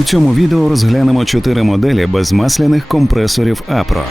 У цьому відео розглянемо чотири моделі безмасляних компресорів Апро.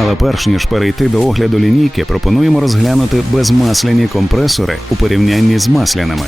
Але перш ніж перейти до огляду лінійки, пропонуємо розглянути безмасляні компресори у порівнянні з масляними.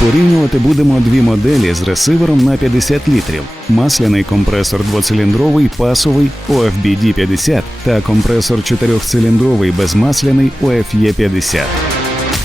Порівнювати будемо дві моделі з ресивером на 50 літрів: масляний компресор двоциліндровий пасовий OFBD 50 та компресор чотирьохциліндровий безмасляний OFE 50.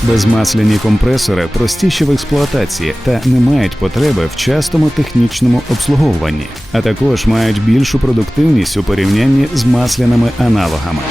Безмасляні компресори простіші в експлуатації та не мають потреби в частому технічному обслуговуванні, а також мають більшу продуктивність у порівнянні з масляними аналогами.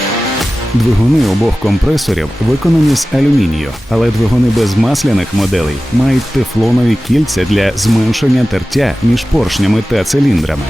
Двигуни обох компресорів виконані з алюмінію, але двигуни безмасляних моделей мають тефлонові кільця для зменшення тертя між поршнями та циліндрами.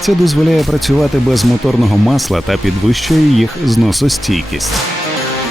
Це дозволяє працювати без моторного масла та підвищує їх зносостійкість.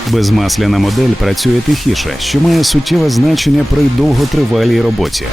Безмасляна модель працює тихіше, що має суттєве значення при довготривалій роботі.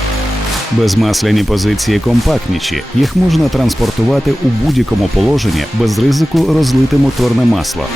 Безмасляні позиції компактніші, їх можна транспортувати у будь-якому положенні без ризику розлити моторне масло.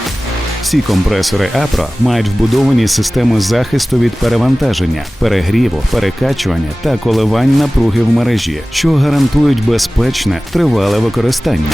Всі компресори Апро мають вбудовані системи захисту від перевантаження, перегріву, перекачування та коливань напруги в мережі, що гарантують безпечне тривале використання.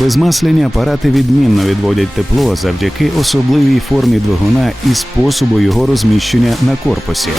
Безмасляні апарати відмінно відводять тепло завдяки особливій формі двигуна і способу його розміщення на корпусі.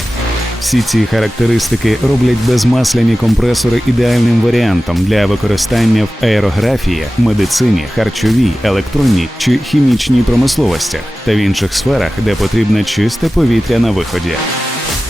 Всі ці характеристики роблять безмасляні компресори ідеальним варіантом для використання в аерографії, медицині, харчовій, електронній чи хімічній промисловостях та в інших сферах, де потрібне чисте повітря на виході.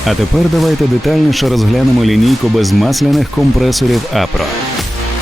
А тепер давайте детальніше розглянемо лінійку безмасляних компресорів Апро.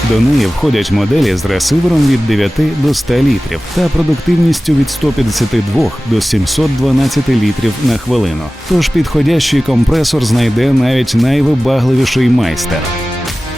До неї входять моделі з ресивером від 9 до 100 літрів та продуктивністю від 152 до 712 літрів на хвилину. Тож підходящий компресор знайде навіть найвибагливіший майстер.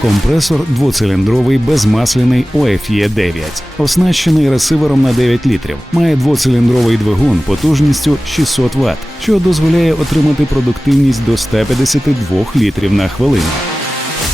Компресор двоциліндровий безмасляний OFE 9, оснащений ресивером на 9 літрів, має двоциліндровий двигун потужністю 600 Вт, що дозволяє отримати продуктивність до 152 літрів на хвилину.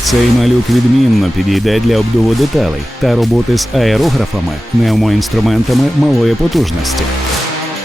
Цей малюк відмінно підійде для обдуву деталей та роботи з аерографами, пневмоінструментами малої потужності.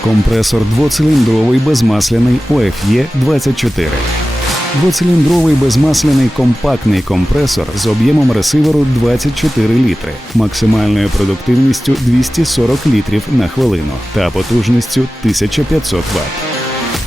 Компресор двоциліндровий безмасляний OFE 24 Двоциліндровий безмасляний компактний компресор з об'ємом ресиверу 24 літри, максимальною продуктивністю 240 літрів на хвилину та потужністю 1500 Вт.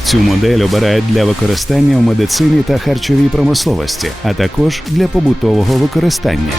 Цю модель обирають для використання в медицині та харчовій промисловості, а також для побутового використання.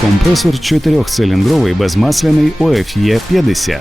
Компресор чотирьохциліндровий безмасляний OFE 50.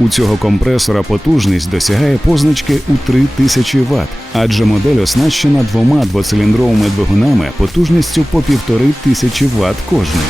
У цього компресора потужність досягає позначки у 3000 Вт, адже модель оснащена двома двоциліндровими двигунами потужністю по 1500 Вт кожний.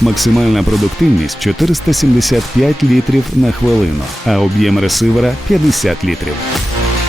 Максимальна продуктивність 475 літрів на хвилину, а об'єм ресивера 50 літрів.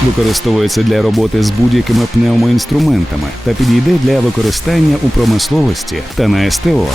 Використовується для роботи з будь-якими пневмоінструментами та підійде для використання у промисловості та на СТО.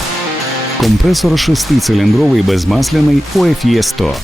Компресор шестициліндровий безмасляний OFE 100.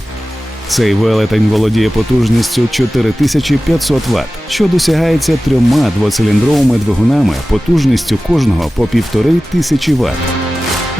Цей велетень володіє потужністю 4500 Вт, що досягається трьома двоциліндровими двигунами потужністю кожного по 1500 Вт.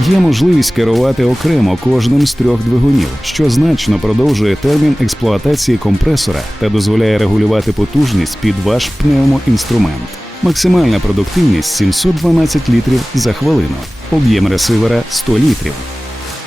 Є можливість керувати окремо кожним з трьох двигунів, що значно продовжує термін експлуатації компресора та дозволяє регулювати потужність під ваш пневмоінструмент. Максимальна продуктивність 712 літрів за хвилину, об'єм ресивера 100 літрів.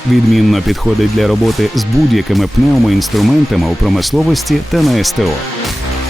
Відмінно підходить для роботи з будь-якими пневмоінструментами у промисловості та на СТО.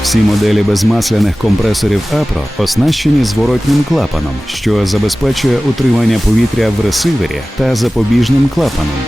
Всі моделі безмасляних компресорів Апро оснащені зворотнім клапаном, що забезпечує утримання повітря в ресивері та запобіжним клапаном.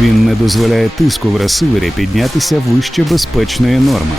Він не дозволяє тиску в ресивері піднятися вище безпечної норми.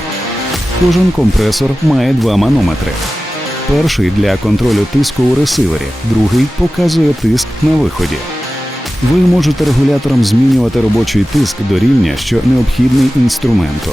Кожен компресор має два манометри. Перший для контролю тиску у ресивері, другий показує тиск на виході. Ви можете регулятором змінювати робочий тиск до рівня, що необхідний інструменту.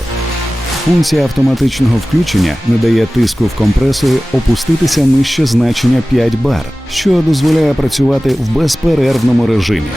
Функція автоматичного включення не дає тиску в компресорі опуститися нижче значення 5 бар, що дозволяє працювати в безперервному режимі.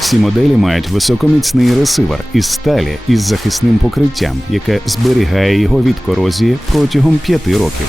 Всі моделі мають високоміцний ресивер із сталі із захисним покриттям, яке зберігає його від корозії протягом 5 років.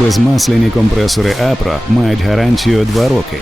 Безмасляні компресори Апро мають гарантію 2 роки.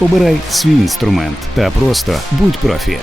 Обирай свій інструмент та просто будь профі.